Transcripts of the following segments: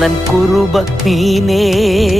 ನನ್ ಕುರುಬ ನೀನೇ,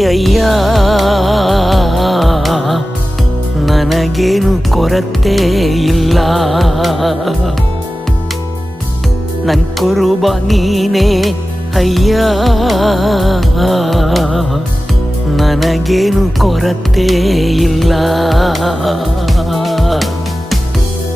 ಅಯ್ಯ. ನನಗೇನು ಕೊರತೆ ಇಲ್ಲ. ನನ್ ಕುರುಬ ನೀನೇ, ಅಯ್ಯ. ನನಗೇನು ಕೊರತೆ ಇಲ್ಲ.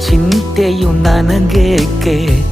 ಚಿಂತೆಯು ನನಗೇಕೆ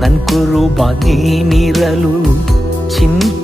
ನನ್ ಕುರುಬ ನೀನಿರಲು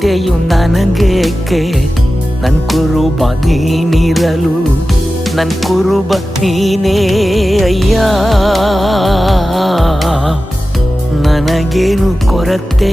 ಚಿಂತೆಯು ನನಗೇಕೆ ನನ್ ಕುರುಬ ನೀನಿರಲು, ನನ್ ಕುರುಬ ನೀನೇ ಅಯ್ಯ? ನನಗೇನು ಕೊರತೆ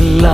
ಇಲ್ಲ?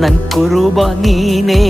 ನನ್ ಕುರುಬ ನೀನೇ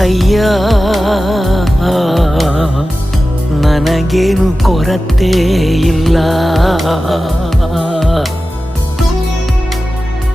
ಅಯ್ಯ? ನನಗೇನು ಕೊರತೆ ಇಲ್ಲ?